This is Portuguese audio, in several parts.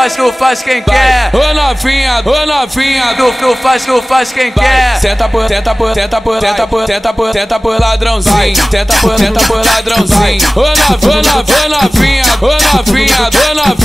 faz, tu faz quem quer. Ô novinha, ô novinha, Tu, tu faz, tu faz quem quer. Senta por, senta por, senta por, senta por, senta por, senta por ladrãozinho. Senta por, senta por ladrãozinho. Ô novinha, ô novinha, ô novinha, ô novinha.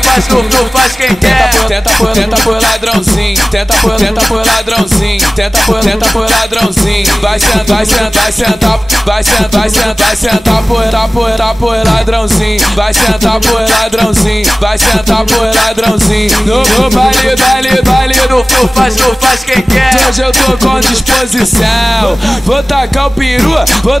Faz, tu, tu faz quem quer. tenta por, tenta por ladrãozinho. Tenta por, tenta por ladrãozinho. Tenta por, tenta por ladrãozinho. Vai sentar, vai sentar, vai sentar, vai sentar, vai sentar, vai sentar por, tá por, tá por ladrãozinho. Vai sentar por ladrãozinho. Vai sentar por ladrãozinho. No, no baile, baile, baile, no Tu, faz, tu faz quem quer. Hoje eu tô com disposição. Vou tacar o perua, vou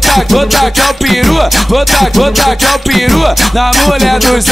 tacar, vou tacar o perua, vou tacar, vou tacar o perua na mulher dos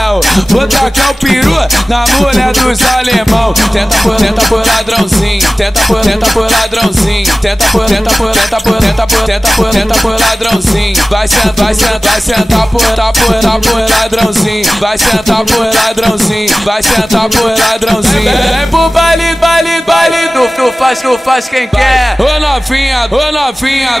alemão. Vou tacar o perua na mulher dos alemão. Tenta por, tenta por ladrãozinho, tenta por, tenta por ladrãozinho, tenta por, tenta por, tenta por, tenta por, tenta por, tenta por ladrãozinho. Vai sentar, vai sentar, vai sentar por, tá por, tá por ladrãozinho. Vai sentar por ladrãozinho, vai sentar por ladrãozinho. Vem pro baile, baile, baile Tu, faz, tu faz quem quer. Ô novinha, ô novinha,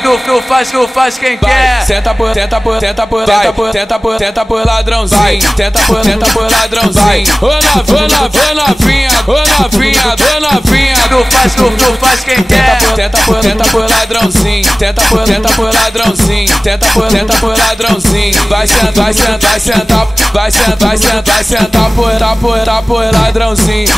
Tu, tu faz, tu faz quem quer. Senta por, tenta por, tenta por, tenta por, tenta por, tenta por ladrãozinho. Tenta por, tenta por ladrãozinho. Ô novinha, ô novinha, ô novinha, ô novinha. Tu faz, tu, tu faz quem quer. Tenta por, tenta por, tenta por ladrãozinho. Tenta por, tenta por ladrãozinho. Tenta por, tenta por ladrãozinho. Vai sentar, vai sentar, vai sentar, vai sentar, vai sentar, vai sentar por, tá por, tá por ladrãozinho.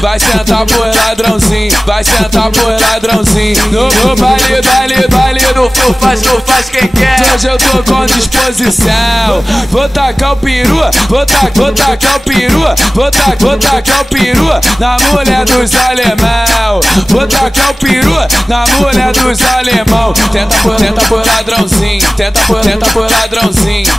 Vai sentar por ladrãozinho. Vai sentar por ladrãozinho. No, no baile, baile, baile, no Tu faz, tu faz quem quer. Hoje eu tô com disposição. Vou tacar o perua, vou tacar, vou tacar o perua, vou tacar, vou tacar o perua na mulher dos alemão. Vou tacar o perua na mulher dos alemão. Tenta por, tenta por ladrãozinho, tenta por, tenta por ladrãozinho,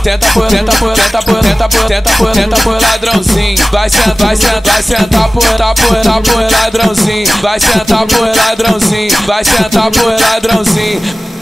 tenta por, tenta por, tenta por, tenta por, tenta por, tenta por ladrãozinho. Vai sentar, vai sentar, vai sentar por, tá por, tá por ladrãozinho. Vai sentar por ladrãozinho, vai sentar por ladrãozinho.